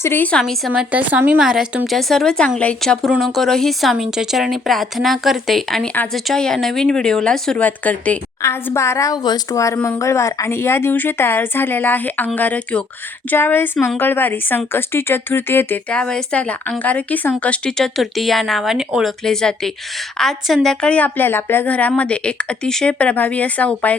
श्री स्वामी समर्थ स्वामी महाराज तुमच्या सर्व चांगल्या इच्छा पूर्ण करो ही स्वामींच्या चरणी प्रार्थना करते आणि आजच्या या नवीन व्हिडिओला सुरुवात करते. आज बारा ऑगस्ट वार मंगळवार आणि या दिवशी तयार झालेला आहे अंगारक योग. ज्यावेळेस मंगळवारी संकष्टी चतुर्थी येते त्यावेळेस त्याला अंगारकी संकष्टी चतुर्थी या नावाने ओळखले जाते. आज संध्याकाळी आपल्याला आपल्या घरामध्ये एक अतिशय प्रभावी असा उपाय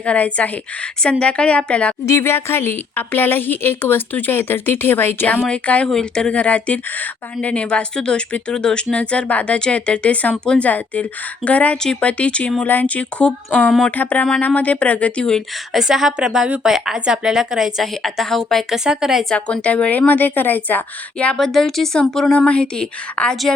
करायचा आहे. संध्याकाळी आपल्याला दिव्याखाली आपल्याला ही एक वस्तू जी आहे तर ती ठेवायची त्यामुळे काय होईल तर घरातील भांडणे वास्तुदोष पितृदोष नजर बाधा जे आहे तर ते संपून जातील. घराची पतीची मुलांची खूप मोठ्या प्रमाणामध्ये प्रगती होईल. असा हा प्रभावी उपाय आज आपल्याला करायचा आहे. आता हा उपाय कसा करायचा? कोणत्या वेळेमध्ये करायचा? याबद्दलची संपूर्ण माहिती आज या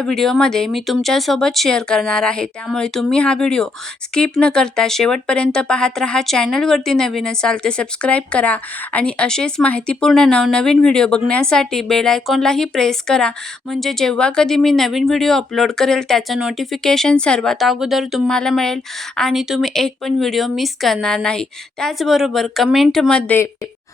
व्हिडिओमध्ये मी तुमच्यासोबत शेअर करणार आहे. त्यामुळे तुम्ही हा व्हिडिओ स्किप न करता शेवटपर्यंत पाहत राहा. चॅनलवरती नवीन असाल ते सबस्क्राईब करा आणि असेच माहितीपूर्ण नवनवीन व्हिडिओ बघण्यासाठी बेल आयकॉनलाही प्रेस करा. म्हणजे जेव्हा कधी मी नवीन व्हिडिओ अपलोड करेल त्याचं नोटिफिकेशन सर्वात अगोदर तुम्हाला मिळेल आणि तुम्ही एक पण व्हिडिओ मिस करणार नाही. त्याचबरोबर कमेंटमध्ये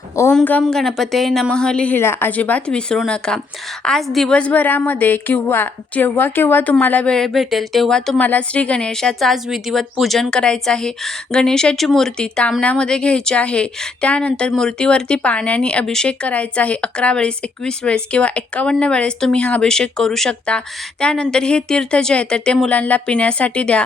ओम गम गणपते नमः लिहिला अजिबात विसरू नका. आज दिवसभरामध्ये किंवा जेव्हा केव्हा तुम्हाला वेळ भेटेल तेव्हा तुम्हाला श्री गणेशाचं आज विधिवत पूजन करायचं आहे. गणेशाची मूर्ती तामणामध्ये घ्यायची आहे. त्यानंतर मूर्तीवरती पाण्याने अभिषेक करायचा आहे. अकरा वेळेस एकवीस वेळेस किंवा एक्कावन्न वेळेस तुम्ही हा अभिषेक करू शकता. त्यानंतर हे तीर्थ जे आहे तर ते मुलांना पिण्यासाठी द्या.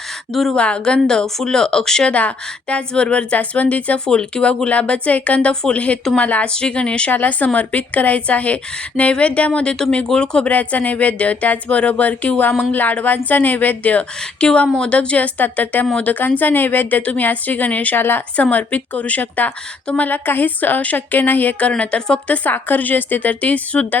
दुर्वा गंध फुलं अक्षदा त्याचबरोबर जास्वंदीचं फूल किंवा गुलाबाचं एखादं फूल हे तुम्हाला श्री गणेशाला समर्पित करायचं आहे. नैवेद्यामध्ये तुम्ही गुळ खोबऱ्याचा नैवेद्य त्याचबरोबर किंवा मग लाडवांचा नैवेद्य किंवा मोदक जे असतात तर त्या मोदकांचा नैवेद्य तुम्ही आज श्री गणेशाला समर्पित करू शकता. तुम्हाला काहीच शक्य नाही आहे करणं तर फक्त साखर जी असते तर ती सुद्धा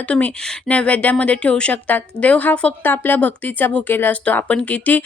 तुम्ही नैवेद्यामध्ये ठेवू शकतात. देव हा फक्त आपल्या भक्तीचा भुकेला असतो. आपण किती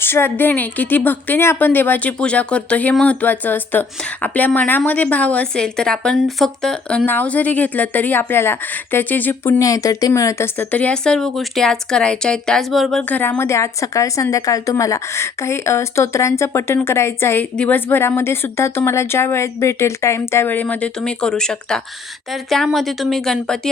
श्रद्धेने किती भक्तीने आपण देवाची पूजा करतो हे महत्त्वाचं असतं. आपल्या मनामध्ये भाव असेल तर आपण फक्त नाव जरी घेतलं तरी आपल्याला त्याचे जे पुण्य आहे तर ते मिळत असतं. तर या सर्व गोष्टी आज करायच्या आहेत. त्याचबरोबर घरामध्ये आज सकाळ संध्याकाळ तुम्हाला काही स्तोत्रांचं पठण करायचं आहे. दिवसभरामध्ये सुद्धा तुम्हाला ज्या वेळेत भेटेल टाईम त्या वेळेमध्ये तुम्ही करू शकता. तर त्यामध्ये तुम्ही गणपती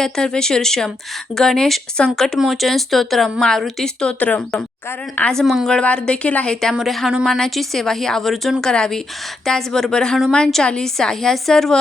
अथर्व शीर्षम गणेश संकटमोचन स्तोत्रम मारुती स्तोत्रम कारण आज मंगळवार देखील आहे त्यामुळे हनुमानाची सेवा ही आवर्जून करावी. त्याचबरोबर हनुमान चालिसा ह्या सर्व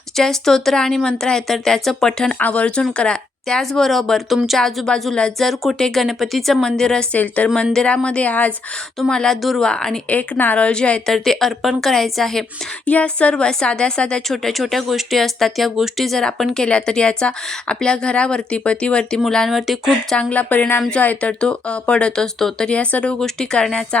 ज्या स्तोत्र आणि मंत्र आहेत तर त्याचं पठण आवर्जून करा. त्याचबरोबर तुमच्या आजूबाजूला जर कुठे गणपतीचं मंदिर असेल तर मंदिरामध्ये आज तुम्हाला दुर्वा आणि एक नारळ जे आहे तर ते अर्पण करायचं आहे. या सर्व साध्या साध्या छोट्या छोट्या गोष्टी असतात. या गोष्टी जर आपण केल्या तर याचा आपल्या घरावरती पतीवरती मुलांवरती खूप चांगला परिणाम जो आहे तर तो पडत असतो. तर या सर्व गोष्टी करण्याचा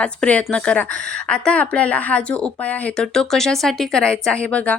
आज प्रयत्न करा. आता आपल्याला हा जो उपाय आहे तर तो कशासाठी करायचा आहे बघा.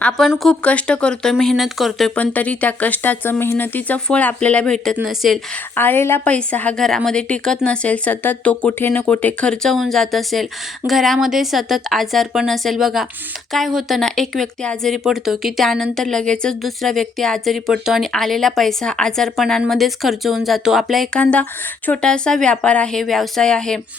आपण खूप कष्ट करतो आहे मेहनत करतो आहे पण तरी त्या कष्टाचं मेहनतीचं फळ आपल्याला भेटत नसेल. आलेला पैसा हा घरामध्ये टिकत नसेल सतत तो कुठे ना कुठे खर्च होऊन जात असेल. घरामध्ये सतत आजारपण असेल. बघा काय होतं ना एक व्यक्ती आजारी पडतो की त्यानंतर लगेचच दुसरा व्यक्ती आजारी पडतो आणि आलेला पैसा आजारपणांमध्येच खर्च होऊन जातो. आपला एखादा छोटासा व्यापार आहे व्यवसाय आहे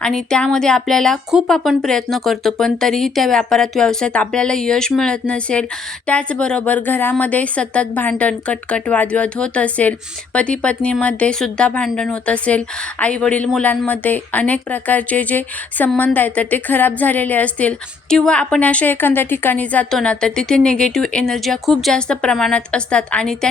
आणि त्यामध्ये आपल्याला खूप आपण प्रयत्न करतो पण तरीही त्या व्यापारात व्यवसायात आपल्याला यश मिळत नसेल. असेल. त्याचबरोबर घरामध्ये सतत भांडण कटकट वादविवाद होत असेल. पती पत्नीमध्ये सुद्धा भांडण होत असेल. आई वडील मुलांमध्ये अनेक प्रकारचे जे संबंध आहेत तर ते खराब झालेले असतील. किंवा आपण अशा एखाद्या ठिकाणी जातो ना तर तिथे निगेटिव्ह एनर्जी खूप जास्त प्रमाणात असतात आणि त्या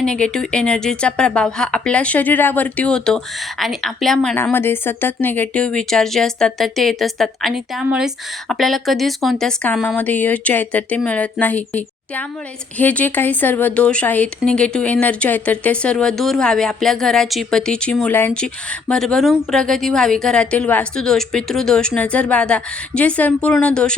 निगेटिव्ह एनर्जीचा प्रभाव हा आपल्या शरीरावरती होतो आणि आपल्या मनामध्ये सतत निगेटिव्ह विचार जे असतात तर ते येत असतात आणि त्यामुळेच आपल्याला कधीच कोणत्याच कामामध्ये यश जे आहे तर ते मिळत नाही. त्यामुळेच हे जे काही सर्व दोष आहेत निगेटिव्ह एनर्जी आहे तर ते सर्व दूर व्हावे. आपल्या घराची पतीची मुलांची भरभरून प्रगती व्हावी. घरातील वास्तुदोष पितृदोष नजरबाधा जे संपूर्ण दोष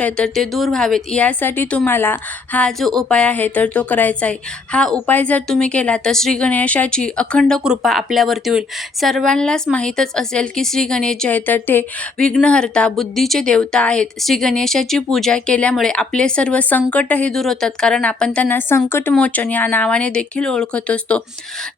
आहेत तर ते दूर व्हावेत. यासाठी तुम्हाला हा जो उपाय आहे तर तो करायचा आहे. हा उपाय जर तुम्ही केला तर श्री गणेशाची अखंड कृपा आपल्यावरती होईल. सर्वांनाच माहीतच असेल की श्री गणेश जे आहे तर ते विघ्नहर्ता बुद्धीचे देवता आहेत. श्री गणेशाची पूजा केल्यामुळे आपले सर्व संकटही दूर होतात. कारण पण आपण त्यांना संकटमोचन या नावाने देखील ओळखत असतो.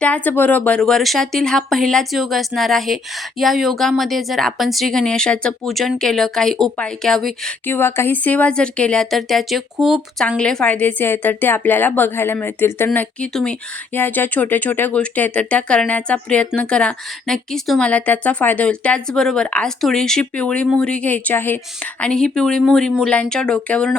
त्याचबरोबर वर्षातील हा पहिलाच योग असणार आहे. या योगामध्ये जर आपण श्री गणेशाचं पूजन केलं काही उपाय क्यावे किंवा काही सेवा जर केल्या तर त्याचे खूप चांगले फायदे जे आहेत तर ते आपल्याला बघायला मिळतील. तर नक्की तुम्ही ह्या ज्या छोट्या छोट्या गोष्टी आहेत तर त्या करण्याचा प्रयत्न करा. नक्कीच तुम्हाला त्याचा फायदा होईल. त्याचबरोबर आज थोडीशी पिवळी मोहरी घ्यायची आहे आणि ही पिवळी मोहरी मुलांच्या डोक्यावरून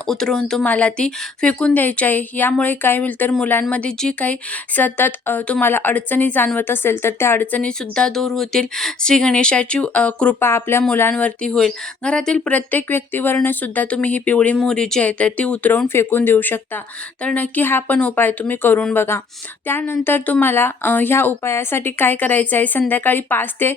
उतरवून तुम्हाला ती फेकून द्यायची आहे. यामुळे काय होईल तर मुलांमध्ये जी काही सतत तुम्हाला अडचणी जाणवत असेल तर त्या अडचणीसुद्धा दूर होतील. श्री गणेशाची कृपा आपल्या मुलांवरती होईल. घरातील प्रत्येक व्यक्तीवरनं सुद्धा तुम्ही ही पिवळी मोहरी जी आहे तर ती उतरवून फेकून देऊ शकता. तर नक्की हा पण उपाय तुम्ही करून बघा. त्यानंतर तुम्हाला ह्या उपायासाठी काय करायचं आहे? संध्याकाळी पाच ते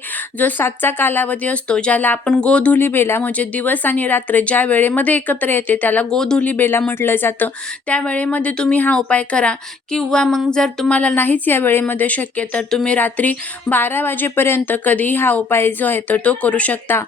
जो सातचा कालावधी असतो ज्याला आपण गोधुली बेला म्हणजे दिवस आणि रात्र ज्या वेळेमध्ये एकत्र येते त्याला गोधुली बेला म्हटलं जातं. त्यावेळे वेळेमध्ये तुम्ही हा उपाय करा किंवा मग जर तुम्हाला नाहीच या वेळेमध्ये शक्य तर तुम्ही रात्री बारा वाजेपर्यंत कधीही हा उपाय जो आहे तर तो करू शकता.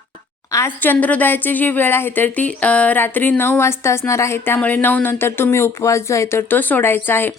आज चंद्रोदयाची जी वेळ आहे तर ती रात्री नऊ वाजता असणार आहे. त्यामुळे नऊ नंतर तुम्ही उपवास जो आहे तर तो सोडायचा आहे.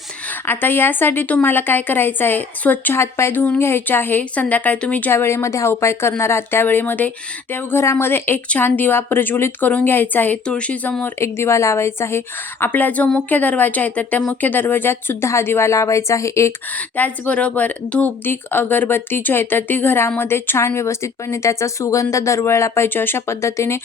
आता यासाठी तुम्हाला काय करायचं आहे? स्वच्छ हातपाय धुवून घ्यायचे आहे. संध्याकाळी तुम्ही ज्या वेळेमध्ये हा उपाय करणार आहात त्या वेळेमध्ये देवघरामध्ये एक छान दिवा प्रज्वलित करून घ्यायचा आहे. तुळशीसमोर एक दिवा लावायचा आहे. आपला जो मुख्य दरवाजा आहे तर त्या मुख्य दरवाजात सुद्धा हा दिवा लावायचा आहे. एक त्याचबरोबर धूप दीक अगरबत्ती जी आहे तर ती घरामध्ये छान व्यवस्थितपणे त्याचा सुगंध दरवळला पाहिजे. अशा पद्धतीने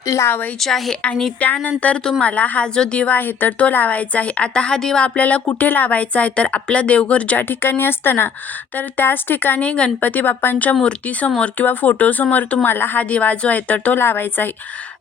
लावायची आहे. आणि त्यानंतर तुम्हाला हा जो दिवा आहे तर तो लावायचा आहे. आता हा दिवा आपल्याला कुठे लावायचा आहे? तर आपलं देवघर ज्या ठिकाणी असतं ना तर त्याच ठिकाणी गणपती बाप्पांच्या मूर्तीसमोर किंवा फोटोसमोर तुम्हाला हा दिवा जो आहे तर तो लावायचा आहे.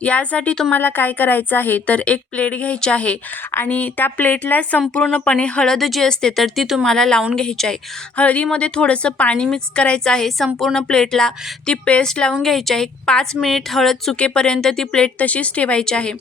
यासाठी तुम्हाला काय करायचं आहे? तर एक प्लेट घ्यायची आहे. आणि त्या प्लेटला संपूर्णपणे हळद जी असते तर ती तुम्हाला लावून घ्यायची आहे. हळदीमध्ये थोडंसं पाणी मिक्स करायचं आहे. संपूर्ण प्लेटला ती पेस्ट लावून घ्यायची आहे. पाच मिनिट हळद सुकेपर्यंत ती प्लेट तशीच ठेवायची आहे.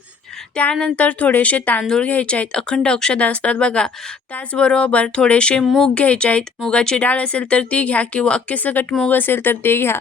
त्यानंतर थोडेसे तांदूळ घ्यायचे आहेत. अखंड अक्षद असतात बघा. त्याचबरोबर थोडेसे मूग घ्यायचे आहेत. मुगाची डाळ असेल तर ती घ्या किंवा अख्खे मूग असेल तर ते घ्या.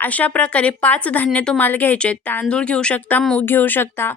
अशा प्रकारे पाच धान्य तुम्हाला घ्यायचे आहेत. तांदूळ घेऊ शकता मूग घेऊ शकता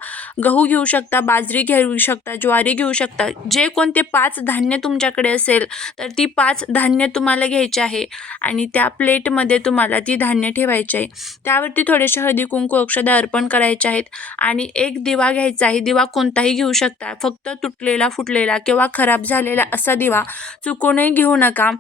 गहू घेऊ शकता बाजरी घेऊ शकता ज्वारी घेऊ शकता. जे कोणते पाच धान्य तुमच्याकडे असेल तर ती पाच धान्य तुम्हाला घ्यायची आहे आणि त्या प्लेटमध्ये तुम्हाला ती धान्य ठेवायची आहे. त्यावरती थोडेसे हळदी कुंकू अक्षदा अर्पण करायचे आहेत आणि एक दिवा घ्यायचा घ्यायचाही दिवा कोणताही घेऊ शकता. फक्त तुटलेला फुटलेला किंवा खराब झालेला असा दिवा चुकूनही घेऊ नका.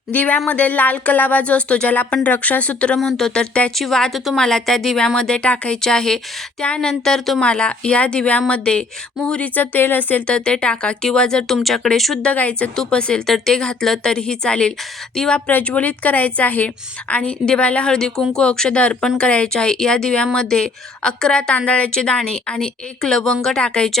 दिव्यामध्ये लाल कलावा जो असतो ज्याला आपण रक्षासूत्र म्हणतो तर त्याची वात तुम्हाला त्या दिव्यामध्ये टाकायची आहे. त्यानंतर तुम्हाला या दिव्यामध्ये मोहरीचं तेल असेल तर ते टाका किंवा जर तुमच्याकडे शुद्ध गाईचं तूप असेल तर ते घातलं तरीही चालेल. दिवा प्रज्वलित करायचा आहे आणि दिव्याला हळदी कुंकू औषध अर्पण करायचे आहे. या दिव्यामध्ये अकरा तांदळाचे दाणे आणि एक लवंग टाकायचे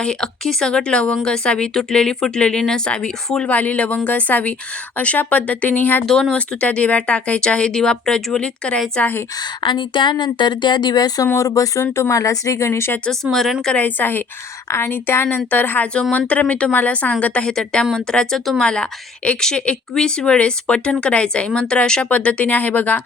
आहे. अख्खी सगट लवंग असावी तुटलेली फुटलेली नसावी फुलवाली लवंग असावी अशा पद्धतीने ह्या दोन वस्तू त्या दिव्यात टाकायच्या आहे. दिवा प्रज्वलित करायचा आहे. आणि त्यानंतर त्या दिव्यासमोर बसून तुम्हाला श्री गणेशाचं स्मरण करायचं आहे. आणि त्यानंतर हा जो मंत्र मी तुम्हाला सांगत आहे तर त्या मंत्राचं तुम्हाला एकशे एकवीस वेळेस पठण करायचं आहे. मंत्र अशा पद्धतीने आहे बघा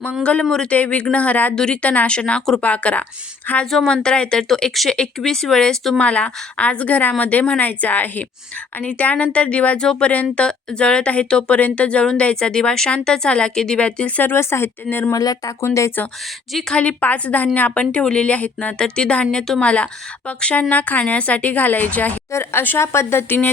मंगलमूर्ते विघ्नहरा दुरितनाशना कृपा करा. हा जो मंत्र आहे तर तो एकशे एकवीस वेळेस तुम्हाला आज घरामध्ये म्हणायचा आहे. आणि त्यानंतर दिवा जोपर्यंत जळत आहे तोपर्यंत जळून द्यायचा. दिवा शांत झाला की दिव्यातील सर्व साहित्य निर्मला टाकून द्यायचं. जी खाली पाच धान्य आपण ठेवलेली आहेत ना तर ती धान्य तुम्हाला पक्ष्यांना खाण्या खाण्यासाठी घालायचे आहे. तर अशा पद्धतीने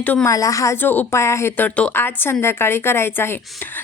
तुम्हाला हा जो उपाय आहे तर तो आज संध्याकाळी करायचा आहे.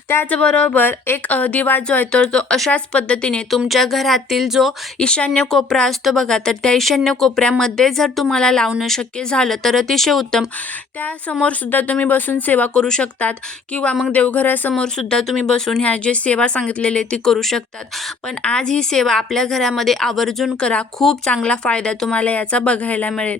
त्याचबरोबर एक दिवा जो आहे तर तो अशाच पद्धतीने तुमच्या घरातील जो ईशान्य कोपरा असतो बघा तर त्या ईशान्य कोपऱ्यामध्ये जर तुम्हाला लावणं शक्य झालं तर अतिशय उत्तम. त्यासमोर सुद्धा तुम्ही बसून सेवा करू शकतात किंवा मग देवघरासमोर सुद्धा तुम्ही बसून ह्या जे सेवा सांगितलेली ती करू शकतात. पण आज ही सेवा आपल्या घरामध्ये आवर्जून करा खूप चांगला फायदा तुम्हाला याचा बघायला मिळेल.